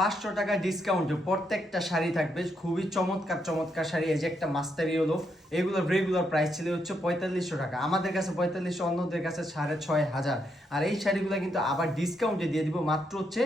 পাঁচশো টাকা ডিসকাউন্টে প্রত্যেকটা শাড়ি থাকবে, খুবই চমৎকার চমৎকার শাড়ি, এই যে একটা মাস্টারি হলো এগুলোর রেগুলার প্রাইস ছিল হচ্ছে পঁয়তাল্লিশশো টাকা। আমাদের কাছে পঁয়তাল্লিশশো, অন্যদের কাছে সাড়ে ছয় হাজার। আর এই শাড়িগুলো কিন্তু আবার ডিসকাউন্টে দিয়ে দিব, মাত্র হচ্ছে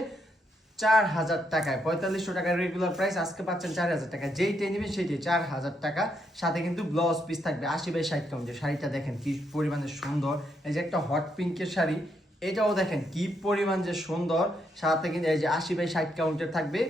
চার হাজার টাকায়। পঁয়তাল্লিশশো টাকার রেগুলার প্রাইস আজকে পাচ্ছেন চার হাজার টাকা। যেইটাই নেবেন সেইটাই, চার হাজার টাকা। সাথে কিন্তু ব্লাউজ পিস থাকবে, আশি বাই ষাট কাউন্টে শাড়িটা দেখেন কি পরিমাণে সুন্দর। এই যে একটা হট পিঙ্কের শাড়ি এটাও দেখেন কি পরিমাণ যে সুন্দর, সাথে কিন্তু এই যে আশি বাই ষাট কাউন্টের থাকবে।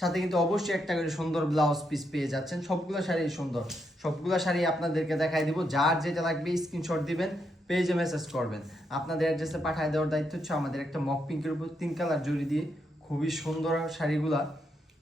সাথে কিন্তু অবশ্যই একটা করে সুন্দর ব্লাউজ পিস পেয়ে যাচ্ছেন। সবগুলো শাড়ি সুন্দর। সবগুলো শাড়ি আপনাদেরকে দেখাই দিব। যার যেটা লাগবে স্ক্রিনশট দিবেন পেজে মেসেজ করবেন। আপনাদের অ্যাড্রেসে পাঠিয়ে দেওয়ার দায়িত্ব হচ্ছে আমাদের একটা মক পিঙ্কের উপর তিন কালার জড়ি দিয়ে খুবই সুন্দর শাড়িগুলা।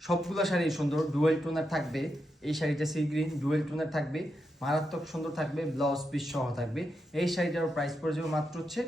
সবগুলো শাড়ি সুন্দর। ডুয়েল টোনার থাকবে। এই শাড়িটা সি গ্রিন ডুয়েল টোনার থাকবে। মারাত্মক সুন্দর থাকবে। ব্লাউজ পিস সহ থাকবে। এই শাড়িটার প্রাইস পড়ে যাবে মাত্র হচ্ছে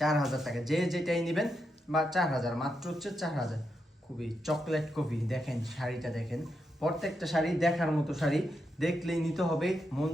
চার হাজার টাকা। যে যেটাই নেবেন, বা চার হাজার, মাত্র হচ্ছে চার হাজার। খুবই চকলেট কপি দেখেন শাড়িটা দেখেন। প্রত্যেকটা শাড়ি দেখার মতো শাড়ি, দেখলেই নিতে হবে, মন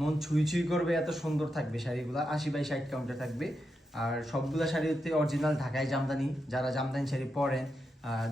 মন ছুঁই ছুঁই করবে, এত সুন্দর থাকবে শাড়িগুলো, আশি বাই ষাট কাউন্টে থাকবে। আর সবগুলো শাড়ি হচ্ছে অরিজিনাল ঢাকায় জামদানি, যারা জামদানি শাড়ি পরেন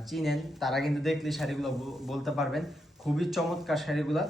চিনেন, তারা কিন্তু দেখলে শাড়িগুলো বলতে পারবেন। খুবই চমৎকার শাড়িগুলো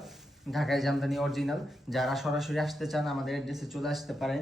ঢাকায় জামদানি অরিজিনাল যারা সরাসরি আসতে চান, আমাদের অ্যাড্রেসে চলে আসতে পারেন।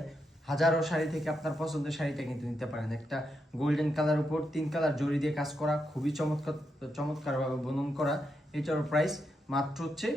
হাজারো শাড়ি থেকে আপনার পছন্দের শাড়িটা কিন্তু নিতে পারেন। একটা গোল্ডেন কালার উপর তিন কালার জড়ি দিয়ে কাজ করা, খুবই চমৎকার, চমৎকারভাবে বুনন করা এটার প্রাইস মাত্র হচ্ছে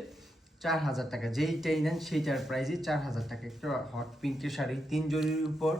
চার হাজার টাকা। যেইটাই নেন সেইটার প্রাইসই চার হাজার টাকা। একটা হট পিঙ্কের শাড়ি তিন জরির উপর,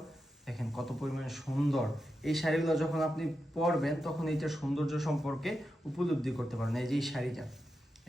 দেখেন কত পরিমাণে সুন্দর। এই শাড়িগুলো যখন আপনি পরবেন, তখন এইটার সৌন্দর্য সম্পর্কে উপলব্ধি করতে পারেন এই যে এই শাড়িটা,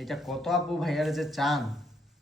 এটা কত আপু ভাইয়ারা যে চান?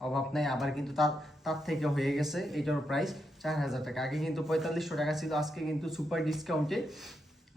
অভাব নাই, আবার কিন্তু তার তার থেকে হয়ে গেছে এইটার প্রাইস চার হাজার টাকা। আগে কিন্তু পঁয়তাল্লিশশো টাকা ছিল, আজকে কিন্তু সুপার ডিসকাউন্টে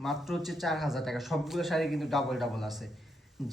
মাত্র হচ্ছে চার হাজার টাকা। সবগুলো শাড়ি কিন্তু ডাবল ডাবল আছে।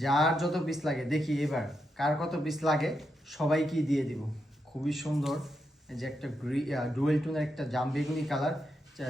যার যত পিস লাগে, দেখি এবার কার কত পিস লাগে সবাইকেই দিয়ে দিব। খুবই সুন্দর যে একটা গ্রি ডুয়েল টুনের একটা জাম বেগুনি কালার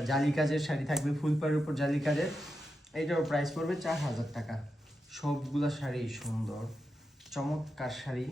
জালি কাজের শাড়ি থাকবে, ফুলপাড়ের উপর জালি কাজের এইটার প্রাইস পড়বে চার হাজার টাকা। সবগুলো শাড়ি সুন্দর, চমৎকার শাড়ি।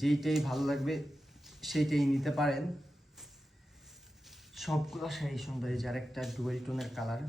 যেইটাই ভালো লাগবে, সেইটাই নিতে পারেন। সবগুলো শাড়ি সুন্দর, এই যে আরেকটা ডুয়েল টোনের কালার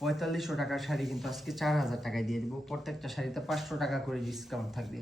পঁয়তাল্লিশশো টাকার শাড়ি কিন্তু আজকে চার হাজার টাকায় দিয়ে দেবো। প্রত্যেকটা শাড়িতে পাঁচশো টাকা করে ডিসকাউন্ট থাকবে।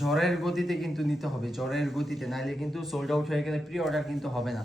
জ্বরের গতিতে কিন্তু নিতে হবে, জ্বরের গতিতে। নাইলে কিন্তু সোল্ড আউট হয়ে গেলে প্রি অর্ডার কিন্তু হবে না।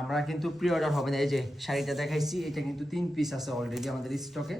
আমরা কিন্তু প্রি অর্ডার হবে না। এই যে শাড়িটা দেখাইছি, এটা কিন্তু তিন পিস আছে অলরেডি আমাদের স্টকে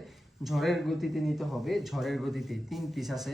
ঝড়ের গতিতে নিতে হবে ঝড়ের গতিতে তিন পিস আছে।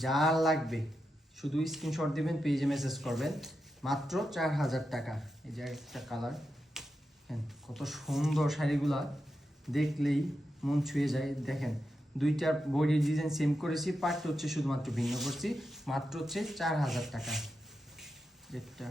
যার লাগবে। শুধু স্ক্রিনশট দিবেন পেজে মেসেজ করবেন। মাত্র চার হাজার টাকা। এই যে একটা কালার হ্যাঁ কত সুন্দর শাড়িগুলা। দেখলেই মন ছুঁয়ে যায়। দেখেন দুইটার বডি ডিজাইন সেম করেছি পার্টটা হচ্ছে শুধুমাত্র ভিন্ন করছি। মাত্র হচ্ছে চার হাজার টাকা। একটা,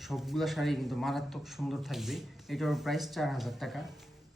সবগুলো শাড়ি কিন্তু মারাত্মক সুন্দর থাকবে। এটার প্রাইস চার হাজার টাকা।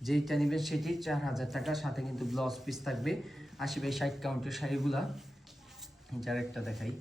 যেইটা নেবেন সেটি চার হাজার টাকা। সাথে কিন্তু ব্লাউজ পিস থাকবে। আশি বাই ষাট কাউন্টের শাড়িগুলা। যার একটা দেখাই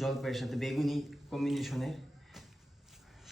জলপাইয়ের সাথে বেগুনি কম্বিনেশনের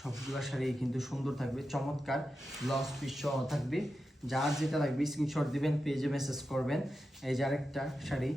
সবগুলো শাড়ি কিন্তু সুন্দর থাকবে, চমৎকার ব্লাউজ পিস সহ থাকবে। যার যেটা লাগবে স্ক্রিনশট দিবেন পেজে মেসেজ করবেন। এই যে আরেকটা শাড়ি,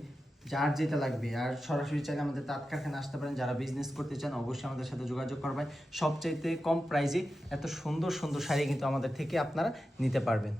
যার যেটা লাগবে, আর সরাসরি চাইলে আমাদের তাঁত কারখানা আসতে পারেন। যারা বিজনেস করতে চান, অবশ্যই আমাদের সাথে যোগাযোগ করবেন। সবচাইতে কম প্রাইসে এত সুন্দর সুন্দর শাড়ি কিন্তু আমাদের থেকে আপনারা নিতে পারবেন।